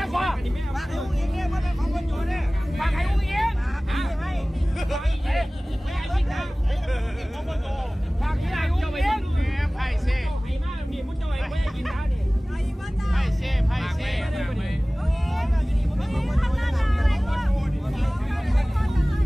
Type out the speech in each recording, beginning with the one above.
ยังกว่าฝากให้อุ้งอิงเนี่ยมันเป็นของคนอยู่เนี่ยฝากให้อุ้งอิงฝากให้ฝากให้ไม่ให้คิดนะฝากที่ไหนอุ้งอิงไพ่เซ่ให้มากมีมุ้งจอยไม่ให้กินนะนี่ไพ่เซ่ไพ่เซ่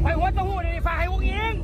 ไปหัวเต้าหู้นี่ฝากให้อุ้งอิง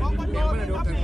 ของคนโตนี่ครับนี่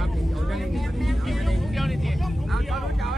เดียวนี่ทีเอาเจ้ารู้จะเอายังไงมาเนี่ยเอา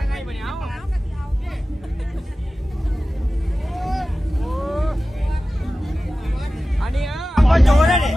เออคนอยู่เนี่ยนี่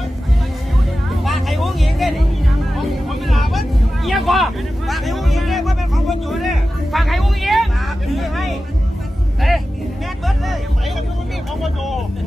ฝากให้อุ้งอิงเนี่ยนี่ผมไม่ลาวันยังกว่าฝากให้อุ้งอิงเนี่ยมันเป็นของคนอยู่เนี่ยฝากให้อุ้งอิงฝากที่ให้เอ้ยแม่เบิดเลยไอ้คนนี้ของคนโต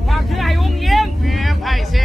ฝากที่ไหนอุ้งอิงแม่ไพ่เซ่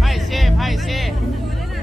ไพ่เซ่ไพ่เซ่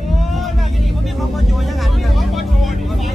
โอ้ยแบบนี้ผมมีของคนอยู่ยังไงเนี่ยของคนโตนี่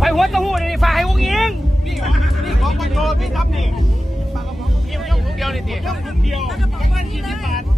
ไปหัวเต้าหู้นี่ฝากให้อุ้งอิงนี่นี่ของคนโตพี่ทับนี่พี่ยกถุงเดียวนี่ที ยกถุงเดียวประมาณยี่สิบบาท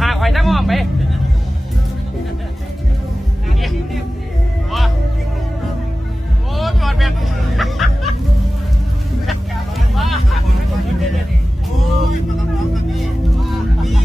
ชิวต้องจะขาข่อยทั้งอ้อมไปโอ๊ยมันแบบโอ้ย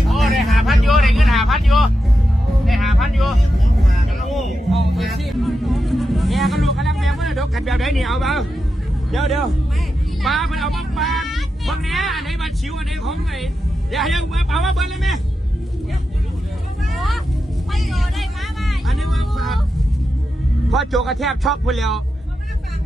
โอ้ยหาพันอยูได้เงินหาพันอยูได้หาพันอยูแม่ก็ลูกกันแล้วแม่เมื่อเดี๋ยวกันแบบไหนนี่เอาเปล่าเดี๋ยวเดี๋ยวปลามันเอาบ้างปลาพวกเนี้ยอันไหนบ้านชิวอันไหนของไอ้เดี๋ยวเดี๋ยวมาปลาว่าเบิร์เลยแม่ โจกระแทบช็อกไปแล้ว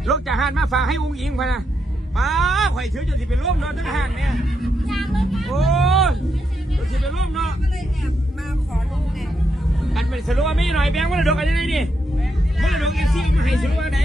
ลูกจะหันมาฝากให้อุ้งอิงพะนะป้าข่อยถือจะสิเป็นร่วมเนาะทั้งหันเนี่ยโอ้ยจะสิเป็นร่วมเนาะกันเป็นสรุปว่าไม่หน่อยแบงค์ว่าดอกอะไรนี่ว่าดอกเอซี่มาให้สรุปว่าไหน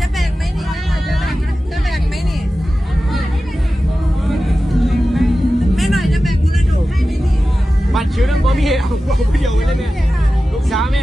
จะแบ่งไหมนี่จะแบ่งจะแบ่งไหมนี่แม่หน่อยจะแบ่งมรดกให้ไหมนี่บัตรชื่อน้ำบ่มีเอาเอาผู้เดียวไว้เลยแม่ลูกสาวแม่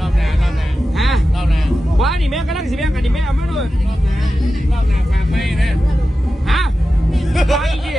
รอบหน้ารอบหน้าฮะรอบหน้าว่านี่แม่กำลังสิแบ่งกันนี่แม่เอามาด้วยรอบหน้ารอบหน้าฝากไม่นะฮะว่าอีกที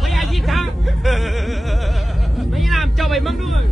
ไม่อยากคิดทางไม่ยามเจ้าไปมั่งด้วย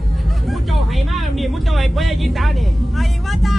มุดเจ้าให้มากนี่มุดเจ้าให้ไม่อยากคิดทางนี่เอาอีกว่าจ้า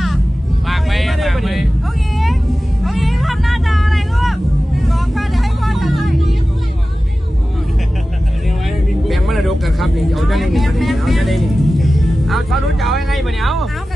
ฝากไม่ฝากไม่โอเคโอเคทำหน้าจาอะไรลูกบอกมาเดี๋ยวให้พ่อจัดให้แบ่งมรดกกันครับนี่เอาจะได้นี่เอาจะได้นี่เอาเขารู้จะเอายังไงบ่เนี่ยเอาเอาก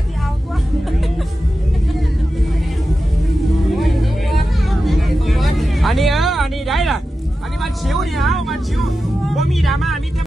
ะทิเอาตัวอันนี้เอออันนี้ได้ล่ะอันนี้มันชิวนี่เอา Thank you.